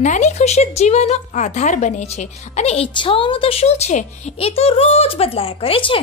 નાની ખુશી જીવનનો આધાર બને છે. અને ઈચ્છાઓનું તો શું છે? એ તો રોજ બદલાયા કરે છે.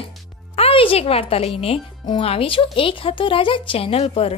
આવી જ એક વાર્તા લઈને હું આવી છું એક હતો રાજા ચેનલ પર.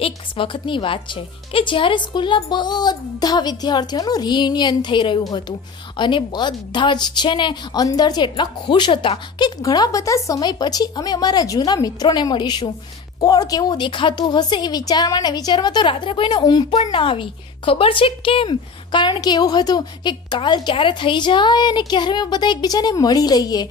એક વખતની વાત છે કે જ્યારે સ્કૂલના બધા વિદ્યાર્થીઓનું રિયુનિયન થઈ રહ્યું હતું અને બધા જ છે ને અંદરથી એટલા ખુશ હતા કે ઘણા બધા સમય પછી અમે અમારા જૂના મિત્રોને મળીશું. કોણ કેવું દેખાતું હશે એ વિચારમાં ને વિચારમાં તો રાત્રે કોઈને ઊંઘ પણ ના આવી. ખબર છે કેમ? કારણ કે એવું હતું કે કાલ ક્યારે થઈ જાય અને ક્યારે અમે બધા એકબીજાને મળી લઈએ.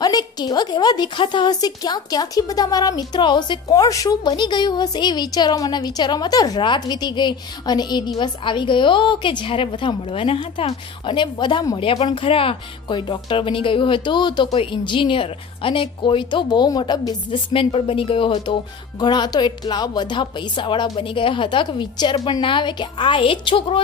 અને કેવા કેવા દેખાતા હશે, ક્યાં ક્યાંથી બધા મારા મિત્રો આવશે, કોણ શું બની ગયું હશે એ વિચારોમાં વિચારોમાં તો રાત વીતી ગઈ. અને એ દિવસ આવી ગયો કે જ્યારે બધા મળવાના હતા. અને બધા મળ્યા પણ ખરા. કોઈ ડૉક્ટર બની ગયું હતું તો કોઈ એન્જિનિયર. અને કોઈ તો બહુ મોટો બિઝનેસમેન પણ બની ગયો હતો. ઘણા તો એટલા બધા પૈસાવાળા બની ગયા હતા કે વિચાર પણ ના આવે કે આ એ જ છોકરો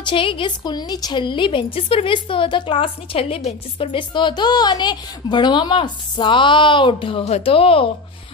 છે કે સ્કૂલની છેલ્લી બેન્ચીસ પર બેસતો હતો, ક્લાસની છેલ્લી બેન્ચીસ પર બેસતો હતો અને ભણવામાં સાવ ઢ હતો.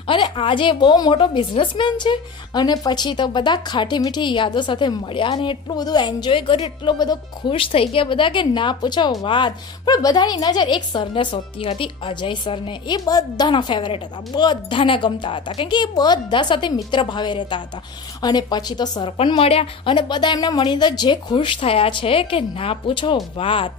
અને આજે બહુ મોટો બિઝનેસમેન છે. અને પછી તો બધા ખાટી મીઠી યાદો સાથે મળ્યા અને એટલું બધું એન્જોય કર્યું, એટલો બધો ખુશ થઈ ગયા બધા કે ના પૂછો વાત. પણ બધાની નજર એક સરને શોધતી હતી, અજય સરને. એ બધાના ફેવરેટ હતા, બધાને ગમતા હતા. કેમ કે એ બધા સાથે મિત્ર ભાવે રહેતા હતા. અને પછી તો સર પણ મળ્યા અને બધા એમને મળીને જે ખુશ થયા છે કે ના પૂછો વાત.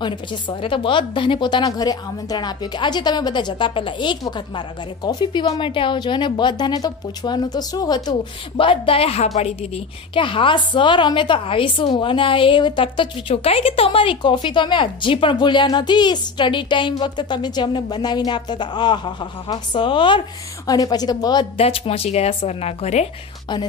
અને પછી સરે તો બધાને પોતાના ઘરે આમંત્રણ આપ્યું કે આજે તમે બધા જતા પહેલાં એક વખત મારા ઘરે કોફી પીવા માટે આવજો અને બધાને તો પૂછવાનું તો શું હતું? બધાએ હા પાડી દીધી કે, હા, સર, અમે તો આવીશું. અને એ તક તો ચૂકાય કે તમારી કોફી તો અમે હજી પણ ભૂલ્યા નથી. સ્ટડી ટાઈમ વખતે તમે જે અમને બનાવીને આપતા હતા, આ હા હા હા સર. અને પછી તો બધા જ પહોંચી ગયા સરના ઘરે. અને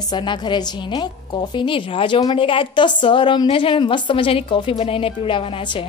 સરના ઘરે જઈને કોફીની રાહ જોવા માંડે કે, આજ તો સર અમને છે ને મસ્ત મજાની કોફી બનાવીને પીવડાવવાના છે.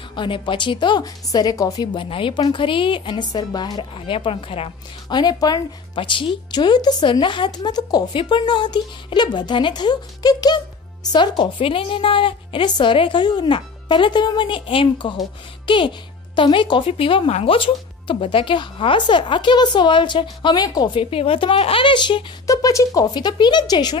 અને પછી તો સરે કોફી બનાવી પણ ખરી અને સર બહાર આવ્યા પણ ખરા. અને પણ પછી જોયું તો સરના હાથમાં તો કોફી પણ ન હતી એટલે બધાને થયું કે કેમ? સર કોફી લઈને ના આવ્યા. એટલે સરે કહ્યું, ના, પહેલાં તમે મને એમ કહો કે તમે કોફી પીવા માંગો છો? તો બધા કે, હા, સર, આ કેવો સવાલ છે? અમે કોફી પીવા તમારે આવ્યા છીએ. તો પછી કોફી તો પીને જ જઈશું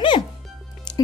ને.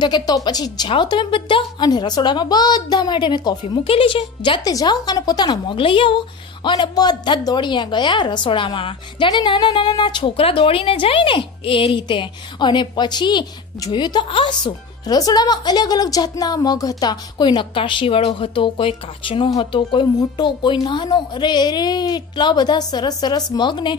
તો કે તો પછી જાઓ તમે બધા અને રસોડામાં બધા માટે મેં કોફી મૂકેલી છે. જાતે જાઓ અને પોતાના મગ લઈ આવો. અને બધા દોડીને ગયા રસોડામાં. જાણે નાના નાના છોકરા દોડીને જાય ને એ રીતે. અને પછી જોયું તો આ શું રસોડામાં અલગ અલગ જાતના મગ હતા. કોઈ નક્કાશીવાળો હતો, કોઈ કાચનો હતો, કોઈ મોટો, કોઈ નાનો. અરે અરે, એટલા બધા સરસ સરસ મગને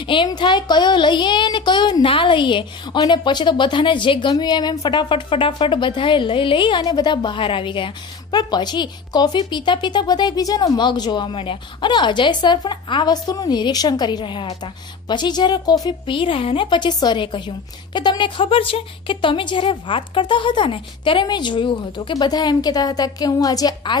એમ થાય કયો લઈએ ને કયો ના લઈએ. અને પછી તો બધાને જે ગમ્યું એમ એમ ફટાફટ ફટાફટ બધાએ લઈ લઈ અને બધા બહાર આવી ગયા. પણ પછી કોફી પીતા પીતા બધા એકબીજાનો મગ જોવા મળ્યા. અને અજય સર પણ આ વસ્તુનું નિરીક્ષણ કરી રહ્યા હતા. પછી જ્યારે કોફી પી રહ્યા ને પછી સરે કહ્યું કે તમને ખબર છે કે તમે જ્યારે વાત કરતા હતા ને ત્યારે મેં જોયું હતું કે બધા એમ કહેતા હતા કે હું આજે આ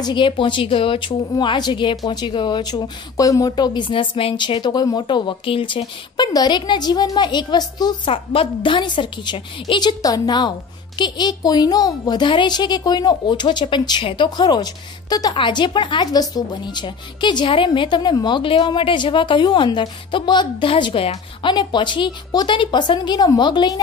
જગ્યાએ પહોંચી ગયો છું, હું આ જગ્યાએ પહોંચી ગયો છું. કોઈ મોટો બિઝનેસમેન છે તો કોઈ મોટો વકીલ છે. પણ દરેકના જીવનમાં એક વસ્તુ બધાની સરખી છે. એ જે તણાવ. કે એ કોઈનો વધારે છે કે કોઈનો ઓછો છે, પણ છે તો ખરો જ. તો આજે પણ આ જ વસ્તુ બની છે. કે જ્યારે મેં તમને મગ લેવા માટે જવા કહ્યું અંદર, તો બધા જ ગયા. અને પછી પોતાની પસંદગીનો મગ લઈને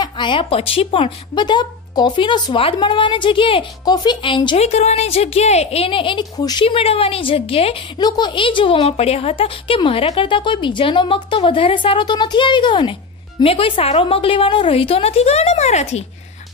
આવ્યા પછી પણ બધા કોફીનો સ્વાદ મળવાની જગ્યાએ, કોફી એન્જોય કરવાની જગ્યાએ, એને એની ખુશી મેળવવાની જગ્યાએ લોકો એ જોવામાં પડ્યા હતા કે મારા કરતાં કોઈ બીજાનો મગ તો વધારે સારો તો નથી આવી ગયો ને? મેં કોઈ સારો મગ લેવાનો રહી તો નથી ગયો ને મારાથી?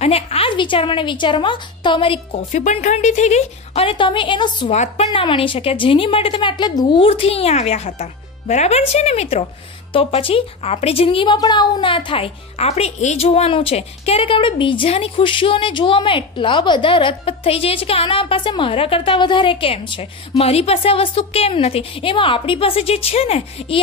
અને આ જ વિચારમાં વિચારમાં તમારી કોફી પણ ઠંડી થઈ ગઈ અને તમે એનો સ્વાદ પણ ના માણી શક્યા, જેની માટે તમે આટલા દૂરથી અહીંયા આવ્યા હતા. બરાબર છે ને મિત્રો? તો પછી આપણી જિંદગીમાં પણ આવું ના થાય. આપણે એ જોવાનું છે. ક્યારેક આપણે બીજાની ખુશીઓને જોવામાં એટલા બધા રથપથ થઈ જાય છે કે આના પાસે મારા કરતાં વધારે કેમ છે? મારી પાસે આ વસ્તુ કેમ નથી? એમાં આપણી પાસે જે છે ને, એ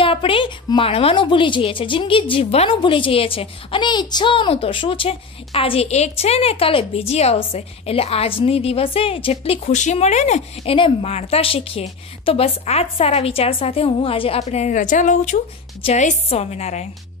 આપણે માણવાનું ભૂલી જઈએ છીએ. જિંદગી જીવવાનું ભૂલી જઈએ છીએ. અને ઈચ્છાઓનું તો શું છે? આજે એક છે ને, કાલે બીજી આવશે. એટલે આજની દિવસે જેટલી ખુશી મળે ને, એને માણતા શીખીએ. તો બસ આ જ સારા વિચાર સાથે હું આજે આપણે રજા લઉં છું. જય સ્વામિનારાયણ.